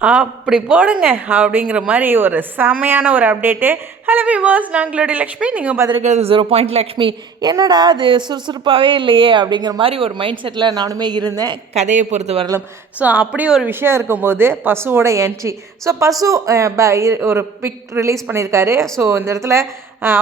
அப்படி போடுங்க அப்படிங்கிற மாதிரி ஒரு செமையான ஒரு அப்டேட்டு ஹலோ விவாஸ் நாங்களுடைய லக்ஷ்மி. நீங்கள் பார்த்துருக்கிறது ஜீரோ பாயிண்ட் லக்ஷ்மி. என்னடா அது? சுறுசுறுப்பாகவே இல்லையே அப்படிங்கிற மாதிரி ஒரு மைண்ட் செட்டில் நானுமே இருந்தேன் கதையை பொறுத்து வரலும். ஸோ அப்படி ஒரு விஷயம் இருக்கும்போது பசுவோட என்ட்ரி ஸோ பசு ப- ஒரு பிக் ரிலீஸ் பண்ணியிருக்காரு. ஸோ இந்த இடத்துல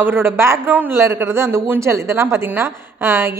அவரோட பேக்ரவுண்டில் இருக்கிறது அந்த ஊஞ்சல். இதெல்லாம் பார்த்தீங்கன்னா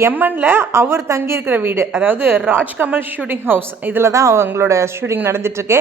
எம்எனில் அவர் தங்கியிருக்கிற வீடு. அதாவது ராஜ்கமல் ஷூட்டிங் ஹவுஸ் இதில் தான் அவங்களோட ஷூட்டிங் நடந்துட்டுருக்கு.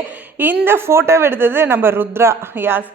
இந்த ஃபோட்டோ எடுத்தது நம்ம ருத்ரா. யாஸ்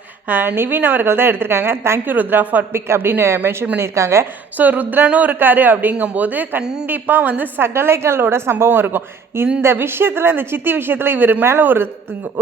நிவின் அவர்கள் தான் எடுத்திருக்காங்க. Thank you Rudra for pic அப்படின்னு மென்ஷன் பண்ணியிருக்காங்க. ஸோ ருத்ரனும் இருக்காரு அப்படிங்கும்போது கண்டிப்பாக வந்து சகலைகளோட சம்பவம் இருக்கும். இந்த விஷயத்தில் இந்த சித்தி விஷயத்தில் இவர் மேலே ஒரு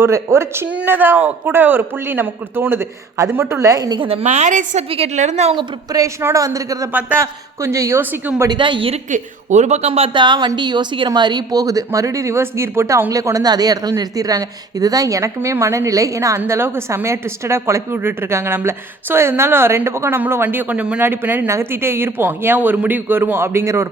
ஒரு ஒரு சின்னதாக கூட ஒரு புள்ளி நமக்கு தோணுது. அது மட்டும் இல்லை இன்றைக்கி அந்த மேரேஜ் சர்டிஃபிகேட்லேருந்து அவங்க ப்ரிப்பரேஷனோட வந்திருக்கிறத பார்த்தா கொஞ்சம் யோசிக்கும்படி தான் இருக்குது ஒரு பக்கம் பார்த்தா வண்டி யோசிக்கிற மாதிரி போகுது. மறுபடியும் ரிவர்ஸ் கீர் போட்டு அவங்களே கொண்டு வந்து அதே இடத்துல நிறுத்திடுறாங்க. இதுதான் எனக்குமே மனநிலை. ஏன்னா அந்த அளவுக்கு செம்மையாக ட்விஸ்டடாக குழப்பி விட்டுட்டு இருக்காங்க நம்மள. ஸோ இருந்தாலும் ரெண்டு பக்கம் நம்மளும் வண்டியை கொஞ்சம் முன்னாடி பின்னாடி நகர்த்திட்டே இருப்போம். ஏன் ஒரு முடிவுக்கு வருவோம்? அப்படிங்கிற ஒரு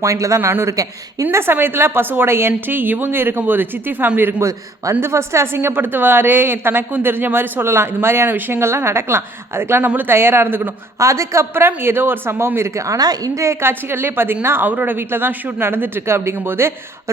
பாயிண்டில் தான் நானும் இருக்கேன். இந்த சமயத்தில் பசுவோட என்ட்ரி இவங்க இருக்கும்போது சித்தி ஃபேமிலி இருக்கும்போது வந்து ஃபஸ்ட்டு அசிங்கப்படுத்துவார் தனக்கும் தெரிஞ்ச மாதிரி சொல்லலாம். இது மாதிரியான விஷயங்கள்லாம் நடக்கலாம். அதுக்கெலாம் நம்மளும் தயாராக இருந்துக்கணும். அதுக்கப்புறம் ஏதோ ஒரு சம்பவம் இருக்குது ஆனால் இன்றைய காட்சிகள்லேயே பார்த்தீங்கன்னா அவரோட வீட்டில் தான் ஷூட் நடந்துட்டுருக்கு அப்படிங்கும்போது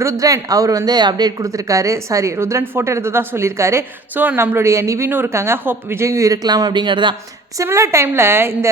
ருத்ரன் அவர் வந்து அப்டேட் கொடுத்துருக்காரு. சாரி ருத்ரன் ஃபோட்டோ எடுத்து தான் சொல்லியிருக்காரு. ஸோ நம்மளுடைய நிவினும் இருக்காங்க. ஹோப் விஜயும் இருக்கலாம் அப்படிங்கிறது தான் சிமிலர் டைமில் இந்த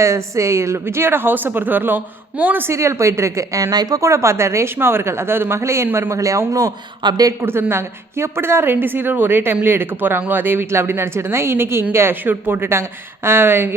விஜயோட ஹவுஸை பொறுத்தவரையிலும் மூணு சீரியல் போயிட்டுருக்கு. நான் இப்போ கூட பார்த்தேன் ரேஷ்மா அவர்கள் அதாவது மகளே என் மருமகளே அவங்களும் அப்டேட் கொடுத்துருந்தாங்க. எப்படி தான் ரெண்டு சீரியல் ஒரே டைம்லேயே எடுக்க போகிறாங்களோ அதே வீட்டில் அப்படின்னு நினச்சிட்டு இருந்தேன். இன்றைக்கி இங்கே ஷூட் போட்டுட்டாங்க.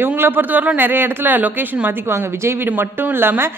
இவங்கள பொறுத்தவரையிலும் நிறைய இடத்துல லொக்கேஷன் மாற்றிக்குவாங்க விஜய் வீடு மட்டும் இல்லாமல்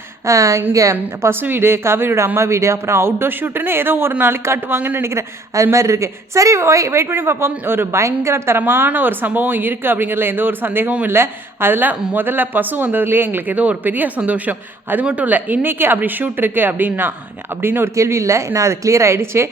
இங்கே பசு வீடு காவேரியோட அம்மா வீடு அப்புறம் அவுட்டோர் ஷூட்டுன்னு ஏதோ ஒரு நாளைக்கு காட்டுவாங்கன்னு நினைக்கிறேன். அது மாதிரி இருக்குது சரி வெயிட் பண்ணி பார்ப்போம். ஒரு பயங்கர தரமான ஒரு சம்பவம் இருக்குது அப்படிங்கிறதுல எந்த ஒரு சந்தேகமும் இல்லை. அதில் முதல்ல பசு வந்ததுலேயே எங்களுக்கு ஏதோ ஒரு பெரிய சந்தோஷம். அது மட்டும் இல்லை இன்றைக்கி அப்படி ஷூட் இருக்குது அப்படின்னா அப்படின்னு ஒரு கேள்வி இல்லை ஏன்னா அது கிளியர் ஆகிடுச்சு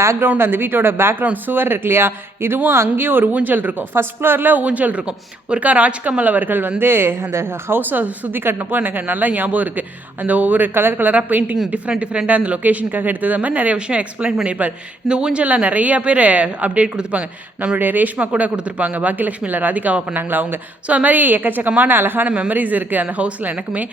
பேக்ரவுண்ட் அந்த வீட்டோட பேக்ரவுண்ட் சுவர் இருக்கு இல்லையா இதுவும் அங்கேயும் ஒரு ஊஞ்சல் இருக்கும். ஃபஸ்ட் ஃப்ளோரில் ஊஞ்சல் இருக்கும். ஒருக்கா ராஜ்கமல் அவர்கள் வந்து அந்த ஹவுஸை சுற்றி கட்டினப்போ எனக்கு நல்லா ஞாபகம் இருக்குது அந்த ஒவ்வொரு கலர் கலராக பெயிண்டிங் டிஃப்ரெண்ட் டிஃப்ரெண்ட்டாக அந்த லொக்கேஷனுக்காக எடுத்தது. மாதிரி நிறைய விஷயம் எக்ஸ்பிளைன் பண்ணியிருப்பார். இந்த ஊஞ்சலில் நிறையா பேர் அப்டேட் கொடுத்துருப்பாங்க. நம்மளுடைய ரேஷ்மா கூட கொடுத்துருப்பாங்க. பாக்கியலட்சுமியில் ராதிகாவை பண்ணாங்களா அவங்க. ஸோ அது மாதிரி எக்கச்சக்கமான அழகான மெமரிஸ் இருக்குது அந்த ஹவுஸில் எனக்குமே.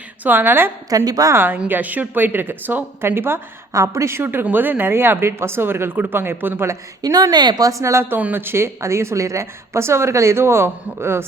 ஸோ அதனால் கண்டிப்பாக இங்கே ஷூட் போயிட்டுருக்கு ஸோ கண்டிப்பாக அப்படி ஷூட் இருக்கும்போது நிறைய அப்டேட் பசு அவர்கள் கொடுப்பாங்க எப்போதும் போல். இன்னொன்று பர்சனலாக தோணுச்சு அதையும் சொல்லிடுறேன். பசு அவர்கள் ஏதோ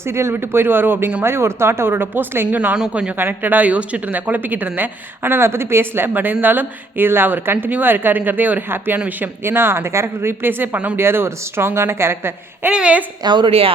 சீரியல் விட்டு போயிடுவாரோ அப்படிங்கிற மாதிரி ஒரு தாட் அவரோட போஸ்ட்டில் எங்கேயும் நானும் கொஞ்சம் கனெக்டடாக யோசிச்சுட்டு இருந்தேன் குழப்பிக்கிட்டு இருந்தேன். ஆனால் அதை பற்றி பேசல. பட் இருந்தாலும் இதில் அவர் கண்டினியூவாக இருக்காருங்கிறதே ஒரு ஹாப்பியான விஷயம். ஏன்னா அந்த கேரக்டர் ரீப்ளேஸே பண்ண முடியாத ஒரு ஸ்ட்ராங்கான கேரக்டர் எனிவேஸ் அவருடைய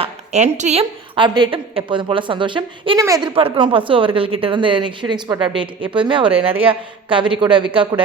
என்ட்ரியும் அப்டேட்டும் எப்போதும் போல் சந்தோஷம். இன்னும் எதிர்பார்க்குறோம் பசு அவர்கள்கிட்ட இருந்து நெக்ஸ்ட் ஷூட்டிங் ஸ்பாட் அப்டேட் எப்போதுமே அவர் நிறையா காவிரி கூட விக்கா கூட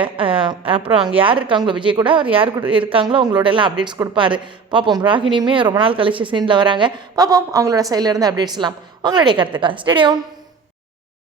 அப்புறம் அங்கே யார் இருக்காங்களோ விஜய் கூட அவர் யார் கூட இருக்காங்களோ அவங்களோட எல்லாம் அப்டேட்ஸ் கொடுப்பாரு. பார்ப்போம். ராகினியுமே ரொம்ப நாள் கழிச்சு சீனில் வராங்க. பார்ப்போம். அவங்களோட சைட்லேருந்து இருந்து அப்டேட்ஸ்லாம் உங்களுடைய கருத்துக்கா ஸ்டேடியம்